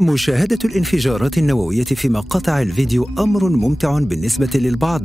مشاهدة الانفجارات النووية في مقاطع الفيديو أمر ممتع بالنسبة للبعض.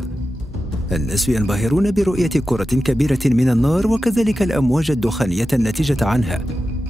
الناس ينبهرون برؤية كرة كبيرة من النار وكذلك الأمواج الدخانية الناتجة عنها.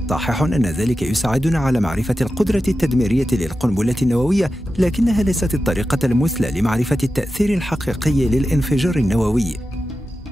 صحيح أن ذلك يساعدنا على معرفة القدرة التدميرية للقنبلة النووية، لكنها ليست الطريقة المثلى لمعرفة التأثير الحقيقي للانفجار النووي.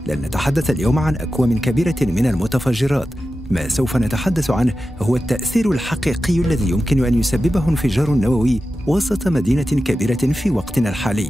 لن نتحدث اليوم عن أكوام كبيرة من المتفجرات، ما سوف نتحدث عنه هو التأثير الحقيقي الذي يمكن أن يسببه انفجار نووي وسط مدينة كبيرة في وقتنا الحالي.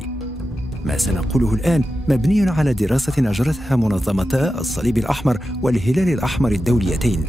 ما سنقوله الآن مبني على دراسة أجرتها منظمتا الصليب الأحمر والهلال الأحمر الدوليتين.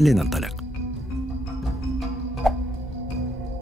لننطلق.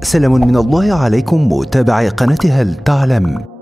سلام من الله عليكم متابعي قناة هل تعلم؟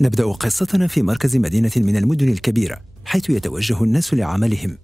نبدأ قصتنا في مركز مدينة من المدن الكبيرة حيث يتوجه الناس لعملهم.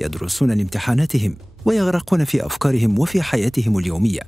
يدرسون لامتحاناتهم ويغرقون في أفكارهم وفي حياتهم اليومية.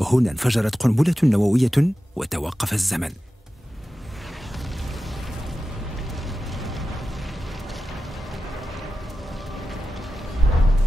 هنا انفجرت قنبلة نووية وتوقف الزمن.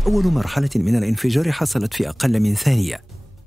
أول مرحلة من الانفجار حصلت في أقل من ثانية.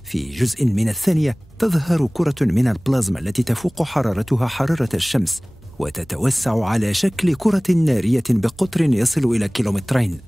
في جزء من الثانية تظهر كرة من البلازما التي تفوق حرارتها حرارة الشمس وتتوسع على شكل كرة نارية بقطر يصل إلى كيلومترين.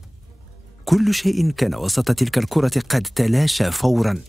كل شيء كان وسط تلك الكرة قد تلاشى فورا.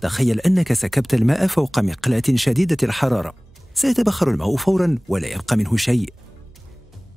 تخيل أنك سكبت الماء فوق مقلاة شديدة الحرارة. سيتبخر الماء فورا ولا يبقى منه شيء.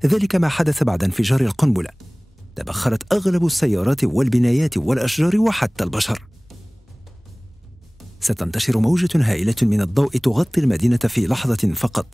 ذلك ما حدث بعد انفجار القنبلة. تبخرت أغلب السيارات والبنايات والأشجار وحتى البشر. ستنتشر موجة هائلة من الضوء تغطي المدينة في لحظة فقط.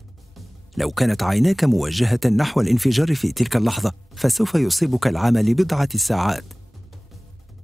لو كانت عيناك موجهة نحو الانفجار في تلك اللحظة فسوف يصيبك العمى لبضعة ساعات.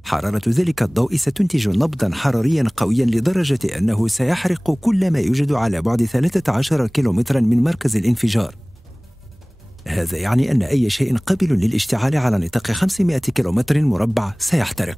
حرارة ذلك الضوء ستنتج نبضا حراريا قويا لدرجة أنه سيحرق كل ما يوجد على بعد 13 كيلومترا من مركز الانفجار. هذا يعني أن أي شيء قابل للاشتعال على نطاق 500 كيلومتر مربع سيحترق.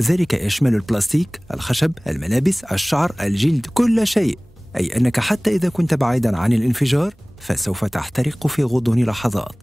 ذلك يشمل البلاستيك، الخشب، الملابس، الشعر، الجلد، كل شيء أي أنك حتى إذا كنت بعيدا عن الانفجار فسوف تحترق في غضون لحظات.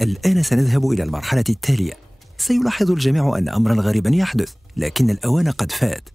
الآن سنذهب إلى المرحلة التالية. سيلاحظ الجميع أن أمرا غريبا يحدث، لكن الأوان قد فات.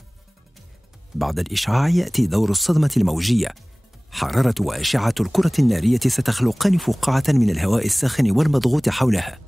بعد الإشعاع يأتي دور الصدمة الموجية. حرارة وأشعة الكرة النارية ستخلقان فقاعة من الهواء الساخن والمضغوط حولها.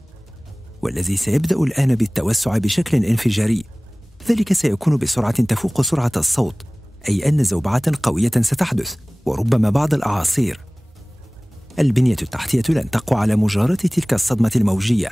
والذي سيبدأ الآن بالتوسع بشكل انفجاري. ذلك سيكون بسرعة تفوق سرعة الصوت أي أن زوبعة قوية ستحدث وربما بعض الأعاصير. البنية التحتية لن تقوى على مجاراة تلك الصدمة الموجية.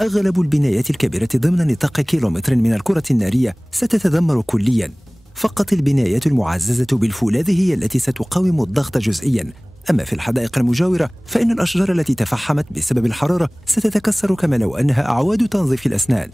أغلب البنايات الكبيرة ضمن نطاق كيلومتر من الكرة النارية ستتدمر كليا. فقط البنايات المعززة بالفولاذ هي التي ستقاوم الضغط جزئيا. أما في الحدائق المجاورة فإن الأشجار التي تفحمت بسبب الحرارة ستتكسر كما لو أنها أعواد تنظيف الأسنان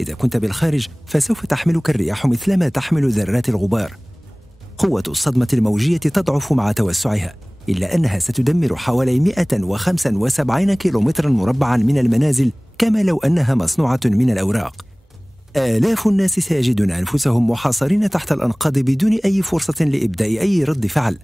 إذا كنت بالخارج فسوف تحملك الرياح مثلما تحمل ذرات الغبار. قوة الصدمة الموجية تضعف مع توسعها، إلا أنها ستدمر حوالي 175 كيلومترا مربعا من المنازل كما لو أنها مصنوعة من الأوراق. آلاف الناس سيجدون أنفسهم محاصرين تحت الأنقاض بدون أي فرصة لإبداء أي رد فعل.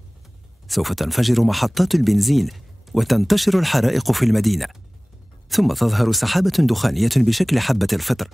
سوف تنفجر محطات البنزين وتنتشر الحرائق في المدينة. ثم تظهر سحابة دخانية بشكل حبة الفطر.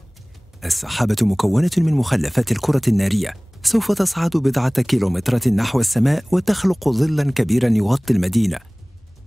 السحابة مكونة من مخلفات الكرة النارية. سوف تصعد بضعة كيلومترات نحو السماء وتخلق ظلا كبيرا يغطي المدينة.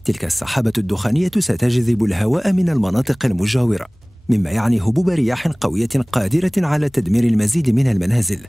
تلك السحابة الدخانية ستجذب الهواء من المناطق المجاورة مما يعني هبوب رياح قوية قادرة على تدمير المزيد من المنازل.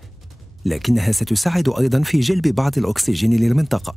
لكنها ستساعد أيضا في جلب بعض الأكسجين للمنطقة.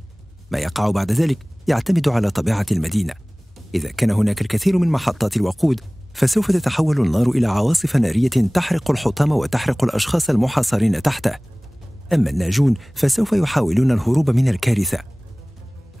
ما يقع بعد ذلك يعتمد على طبيعة المدينة. إذا كان هناك الكثير من محطات الوقود فسوف تتحول النار إلى عواصف نارية تحرق الحطام وتحرق الأشخاص المحاصرين تحته. أما الناجون فسوف يحاولون الهروب من الكارثة.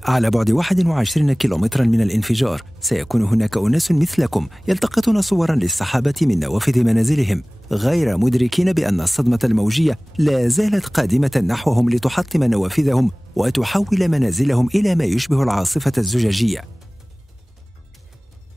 على بعد 21 كيلومترا من الانفجار سيكون هناك أناس مثلكم يلتقطون صورا للسحابة من نوافذ منازلهم غير مدركين بأن الصدمة الموجية لا زالت قادمة نحوهم لتحطم نوافذهم وتحول منازلهم إلى ما يشبه العاصفة الزجاجية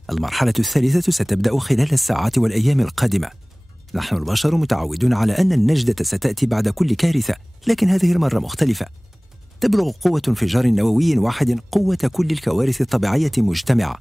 المرحلة الثالثة ستبدأ خلال الساعات والأيام القادمة. نحن البشر متعودون على أن النجدة ستأتي بعد كل كارثة، لكن هذه المرة مختلفة. تبلغ قوة انفجار نووي واحد قوة كل الكوارث الطبيعية مجتمعة.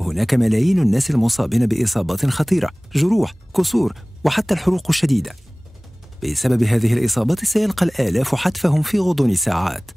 هناك ملايين الناس المصابين بإصابات خطيرة جروح كسور وحتى الحروق الشديدة. بسبب هذه الإصابات سيلقى الآلاف حتفهم في غضون ساعات.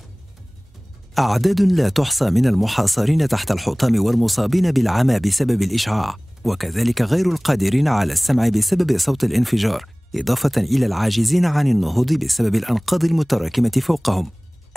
أعداد لا تحصى من المحاصرين تحت الحطام والمصابين بالعمى بسبب الإشعاع وكذلك غير القادرين على السمع بسبب صوت الانفجار. إضافة إلى العاجزين عن النهوض بسبب الأنقاض المتراكمة فوقهم.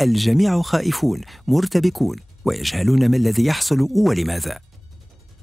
الجميع خائفون مرتبكون ويجهلون ما الذي يحصل ولماذا؟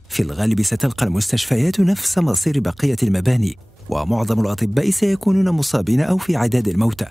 في الغالب ستلقى المستشفيات نفس مصير بقية المباني ومعظم الأطباء سيكونون مصابين أو في عداد الموتى.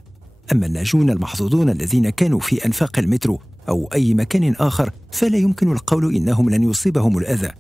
أما الناجون المحظوظون الذين كانوا في أنفاق المترو أو أي مكان آخر فلا يمكن القول إنهم لن يصيبهم الأذى.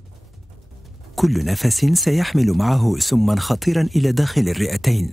كل نفس سيحمل معه سما خطيرا إلى داخل الرئتين.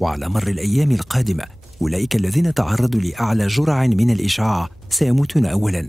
وعلى مر الأيام القادمة أولئك الذين تعرضوا لأعلى جرع من الإشعاع سيموتون أولا.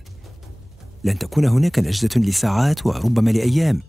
لن تكون هناك نجدة لساعات وربما لأيام.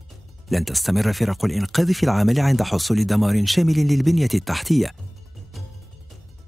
لن تستمر فرق الإنقاذ في العمل عند حصول دمار شامل للبنية التحتية.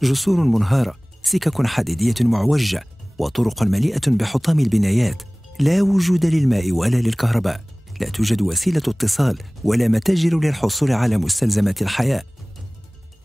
جسور منهارة سكك حديدية معوجة وطرق مليئة بحطام البنايات لا وجود للماء ولا للكهرباء. لا توجد وسيلة اتصال ولا متاجر للحصول على مستلزمات الحياة.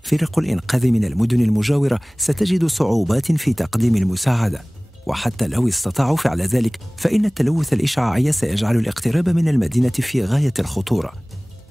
فرق الإنقاذ من المدن المجاورة ستجد صعوبات في تقديم المساعدة وحتى لو استطاعوا فعل ذلك فإن التلوث الإشعاعي سيجعل الاقتراب من المدينة في غاية الخطورة.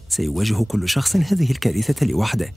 سيواجه كل شخص هذه الكارثة لوحده.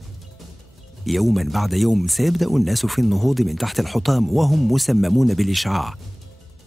يوما بعد يوم سيبدأ الناس في النهوض من تحت الحطام وهم مسممون بالإشعاع.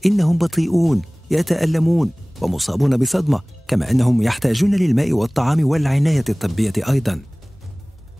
إنهم بطيئون يتألمون ومصابون بصدمة كما أنهم يحتاجون للماء والطعام والعناية الطبية أيضا.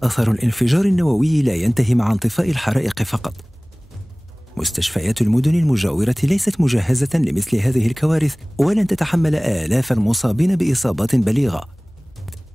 أثر الانفجار النووي لا ينتهي مع انطفاء الحرائق فقط. مستشفيات المدن المجاورة ليست مجهزة لمثل هذه الكوارث ولن تتحمل آلاف المصابين بإصابات بليغة.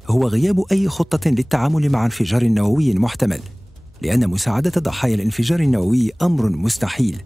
هو غياب أي خطة للتعامل مع انفجار نووي محتمل لأن مساعدة ضحايا الانفجار النووي أمر مستحيل.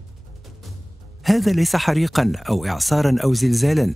هذا ليس حريقا أو إعصارا أو زلزالا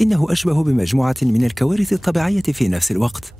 إنه أشبه بمجموعة من الكوارث الطبيعية في نفس الوقت.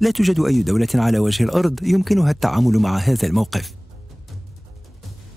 لا توجد أي دولة على وجه الأرض يمكنها التعامل مع هذا الموقف.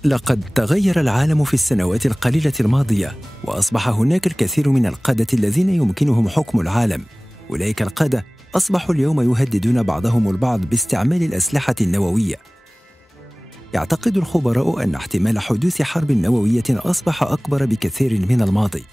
لقد تغير العالم في السنوات القليلة الماضية وأصبح هناك الكثير من القادة الذين يمكنهم حكم العالم. أولئك القادة أصبحوا اليوم يهددون بعضهم البعض باستعمال الأسلحة النووية. يعتقد الخبراء أن احتمال حدوث حرب نووية أصبح أكبر بكثير من الماضي.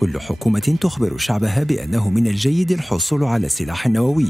كل حكومة تخبر شعبها بأنه من الجيد الحصول على السلاح النووي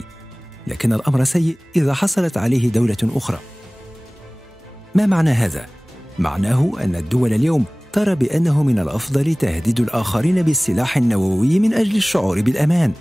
لكن الأمر سيء إذا حصلت عليه دولة أخرى. ما معنى هذا؟ معناه أن الدول اليوم ترى بأنه من الأفضل تهديد الآخرين بالسلاح النووي من أجل الشعور بالأمان.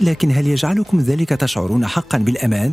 لكن هل يجعلكم ذلك تشعرون حقا بالأمان؟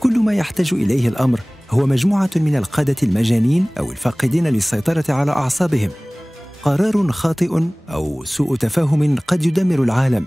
كل ما يحتاج إليه الأمر هو مجموعة من القادة المجانين أو الفاقدين للسيطرة على أعصابهم. قرار خاطئ أو سوء تفاهم قد يدمر العالم.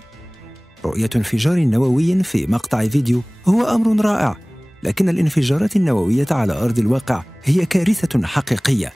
رؤية انفجار نووي في مقطع فيديو هو أمر رائع لكن الانفجارات النووية على أرض الواقع هي كارثة حقيقية.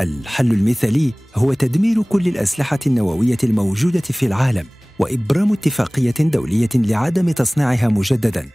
الحل المثالي هو تدمير كل الأسلحة النووية الموجودة في العالم وإبرام اتفاقية دولية لعدم تصنيعها مجددا.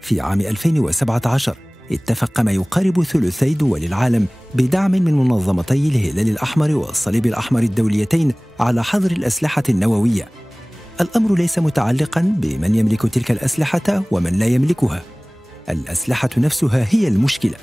في عام 2017 اتفق ما يقارب ثلثي دول العالم بدعم من منظمتي الهلال الأحمر والصليب الأحمر الدوليتين على حظر الأسلحة النووية. الأمر ليس متعلقا بمن يملك تلك الأسلحة ومن لا يملكها. الأسلحة نفسها هي المشكلة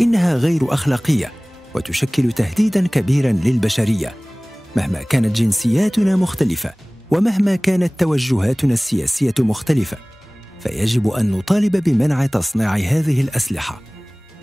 إنها غير أخلاقية وتشكل تهديدا كبيرا للبشرية. مهما كانت جنسياتنا مختلفة ومهما كانت توجهاتنا السياسية مختلفة فيجب أن نطالب بمنع تصنيع هذه الأسلحة.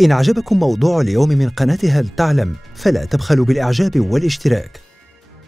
إن عجبكم موضوع اليوم من قناه هل تعلم فلا تبخلوا بالإعجاب والاشتراك.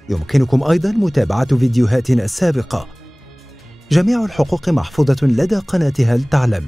يمكنكم أيضا متابعة فيديوهاتنا السابقة. جميع الحقوق محفوظة لدى قناه هل تعلم.